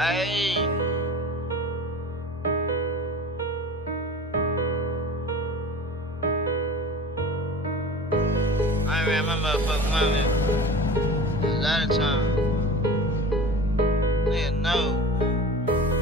Hey. I ran my motherfucking money a lot of times. Nigga, no.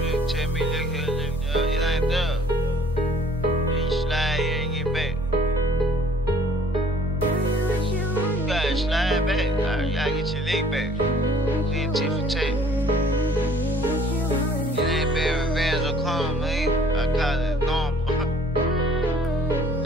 You tell me, look here, look there. It ain't there. You slide, you ain't get back. You gotta slide back. I gotta get your leg back. Then tit for tat. normally. I call it normal.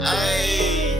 Ayy.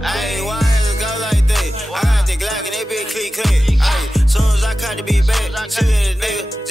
Ayy, why does it go like that? I got the Glock and that be click click. Ayy, soon as I caught the beat back, shoot at nigga.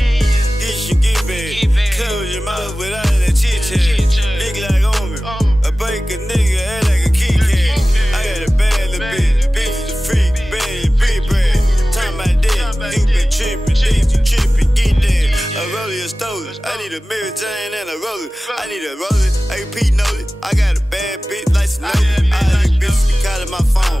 I need a Mary Jane and a roller. I need a roller. AP know it. I got a bad bitch like Snowy. I had a bitch she calling my phone.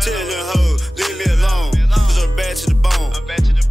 Tell her hoe, leave me alone. Cause I'm bad to the bone.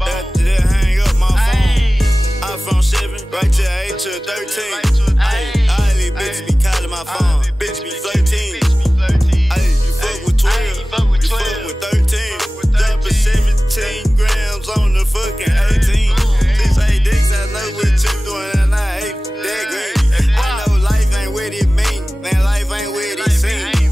After that, hang up my phone. I'm from 7 right to 8 to 13. I, had leave bitch be calling my phone. Bitch be flirting.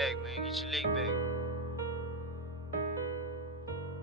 back, man. Get your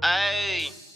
back.